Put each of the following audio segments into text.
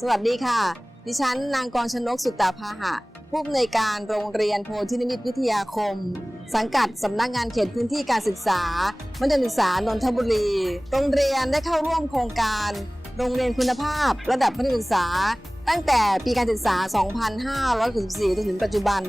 สวัสดีค่ะ ดิฉันนางกรชนกสุตตาพาหะ ผู้อำนวยการโรงเรียนโพธินิมิตวิทยาคม สังกัดสำนักงานเขตพื้นที่การศึกษา มัธยมศึกษานนทบุรี โรงเรียนได้เข้าร่วมโครงการ โรงเรียนคุณภาพ ระดับมัธยมศึกษา ตั้งแต่ปีการศึกษา 2564จนถึงปัจจุบัน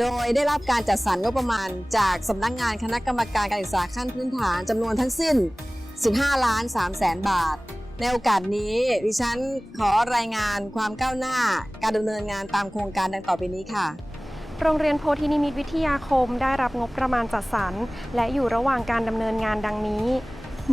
โดยได้รับการจัดสรรงบประมาณ จากสำนักงานคณะกรรมการการศึกษาขั้นพื้นฐานจำนวนทั้งสิ้น 15 ล้าน3แสนบาท ในโอกาสนี้ ดิฉันขอรายงานความก้าวหน้าการดำเนินงานตามโครงการดังต่อไปนี้ค่ะ โรงเรียนโพธินิมิตวิทยาคมได้รับงบประมาณจัดสรรและอยู่ระหว่างการดำเนินงานดังนี้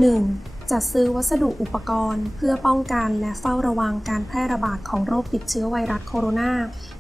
1. จัดซื้อวัสดุอุปกรณ์ เพื่อป้องกันและเฝ้าระวังการแพร่ระบาดของโรคติดเชื้อไวรัสโคโรนา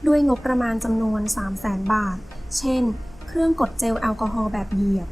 ด้วยงบประมาณจำนวน 300,000 บาท เช่น เครื่องกดเจลแอลกอฮอล์แบบเหยียบ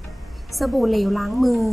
สบู่เหลวล้างมือ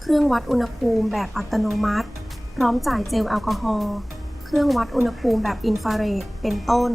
เครื่องวัดอุณหภูมิแบบอัตโนมัติพ ร้อมจ่ายเจลแอลกอฮอล์เครื่องวัดอุณหภูมิแบบอินฟราเรดเป็นต้น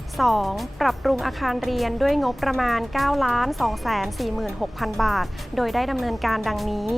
2. ปรับปรุงอาคารเรียนด้วยงบประมาณ9 2 4 6 0 0 0 บาท โดยได้ดำเนินการดังนี้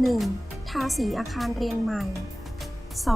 1. ทาสีอาคารเรียนใหม่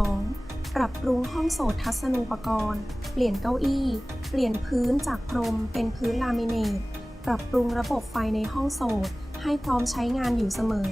2. ปรับปรุงห้องโสตทัศนูปกรณ์ เปลี่ยนเก้าอี้ เปลี่ยนพื้นจากพรมเป็นพื้นลามิเนต ปรับปรุงระบบไฟในห้องโสตให้พร้อมใช้งานอยู่เสมอ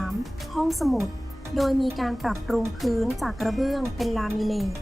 3. ห้องสมุด โดยมีการปรับปรุงพื้นจากกระเบื้องเป็นลามิเนต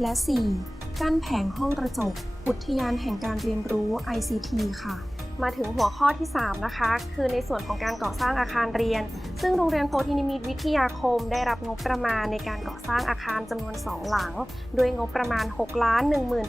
และ 4. กั้นแผงห้องกระจก อุทยานแห่งการเรียนรู้ ICT ค่ะ มาถึงหัวข้อที่ 3 นะคะ คือในส่วนของการก่อสร้างอาคารเรียน ซึ่งโรงเรียนโพธินิมิตวิทยาคม ได้รับงบประมาณในการก่อสร้างอาคารจำนวน 2 หลัง ด้วยงบประมาณ6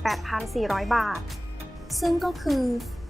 18,400 บาท ซึ่งก็คือ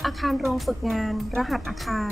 อาคารโรงฝึกงาน รหัสอาคาร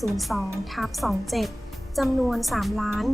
102ทับ27 จำนวน3ล้าน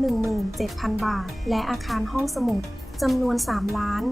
17,000 บาท และอาคารห้องสมุดจำนวน3ล้าน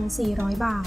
1,400 บาท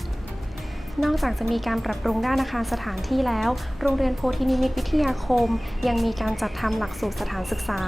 นอกจากจะมีการปรับปรุงด้านอาคารสถานที่แล้ว โรงเรียนโพธินิมิตวิทยาคม ยังมีการจัดทำหลักสูตรสถานศึกษา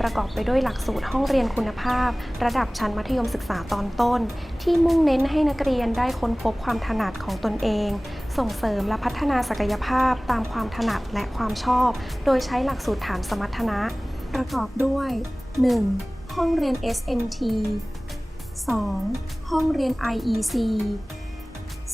ประกอบไปด้วยหลักสูตรห้องเรียนคุณภาพ ระดับชั้นมัธยมศึกษาตอนต้น ที่มุ่งเน้นให้นักเรียนได้ค้นพบความถนัดของตนเอง ส่งเสริมและพัฒนาศักยภาพตามความถนัดและความชอบ โดยใช้หลักสูตรฐานสมรรถนะ ประกอบด้วย 1. ห้องเรียน SMT 2. ห้องเรียน IEC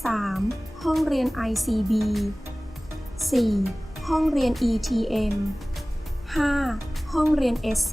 3. ห้องเรียน ICB 4. ห้องเรียน ETM 5. ห้องเรียน SC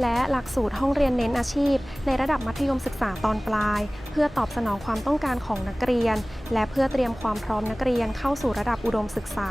และหลักสูตรห้องเรียนเน้นอาชีพ ในระดับมัธยมศึกษาตอนปลาย เพื่อตอบสนองความต้องการของนักเรียน และเพื่อเตรียมความพร้อมนักเรียนเข้าสู่ระดับอุดมศึกษา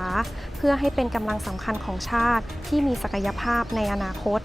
เพื่อให้เป็นกำลังสำคัญของชาติที่มีศักยภาพในอนาคต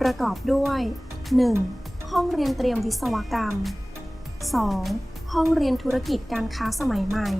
ประกอบด้วย 1. ห้องเรียนเตรียมวิศวกรรม 2. ห้องเรียนธุรกิจการค้าสมัยใหม่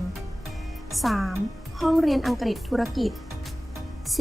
3. ห้องเรียนอังกฤษธุรกิจ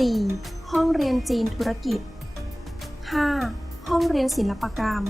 4. ห้องเรียนจีนธุรกิจ 5. ห้องเรียนศิลปกรรม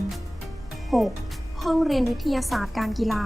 6. ห้องเรียนวิทยาศาสตร์การกีฬา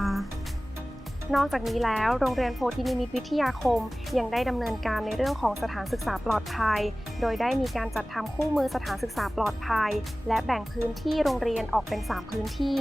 นอกจากนี้แล้วโรงเรียนโพธินิมิตวิทยาคม ยังได้ดำเนินการในเรื่องของสถานศึกษาปลอดภัย โดยได้มีการจัดทำคู่มือสถานศึกษาปลอดภัย และแบ่งพื้นที่โรงเรียนออกเป็น 3 พื้นที่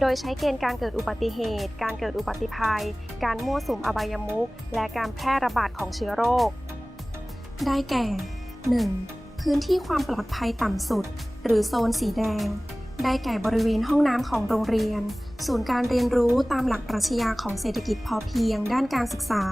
โดยใช้เกณฑ์การเกิดอุบัติเหตุ การเกิดอุบัติภัย การมั่วสุมอบายมุขและการแพร่ระบาดของเชื้อโรค ได้แก่ 1. พื้นที่ความปลอดภัยต่ำสุด หรือโซนสีแดง ได้แก่บริเวณห้องน้ำของโรงเรียน ศูนย์การเรียนรู้ตามหลักปรัชญาของเศรษฐกิจพอเพียง ด้านการศึกษา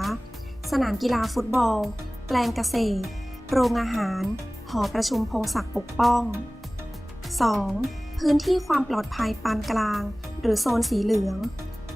สนามกีฬาฟุตบอล แปลงเกษตร โรงอาหาร หอประชุมพงศักดิ์ปกป้อง 2. พื้นที่ความปลอดภัยปานกลาง หรือโซนสีเหลือง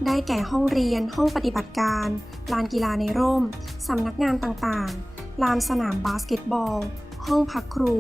ได้แก่ห้องเรียน ห้องปฏิบัติการ ลานกีฬาในร่ม สำนักงานต่างๆ ลานสนามบาสเกตบอล ห้องพักครู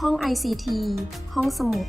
ห้อง ICT ห้องสมุด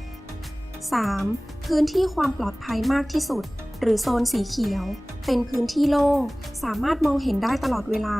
3. พื้นที่ความปลอดภัยมากที่สุด หรือโซนสีเขียว เป็นพื้นที่โล่ง สามารถมองเห็นได้ตลอดเวลา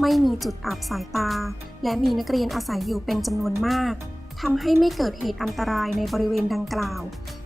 ไม่มีจุดอับสายตา และมีนักเรียนอาศัยอยู่เป็นจำนวนมากทำให้ไม่เกิดเหตุอันตรายในบริเวณดังกล่าว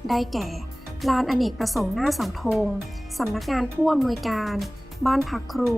ได้แก่ ลานอเนกประสงค์หน้าเสาธงสำนักงานผู้อำนวยการ บ้านพักครู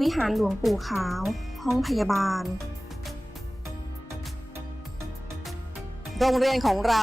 วิหารหลวงปู่ขาว ห้องพยาบาล โรงเรียนของเรา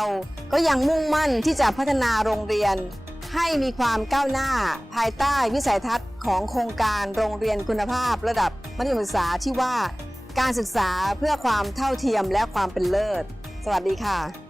ก็ยังมุ่งมั่นที่จะพัฒนาโรงเรียน ให้มีความก้าวหน้า ภายใต้วิสัยทัศน์ของโครงการโรงเรียนคุณภาพ ระดับมัธยมศึกษาที่ว่า การศึกษาเพื่อความเท่าเทียมและความเป็นเลิศ สวัสดีค่ะ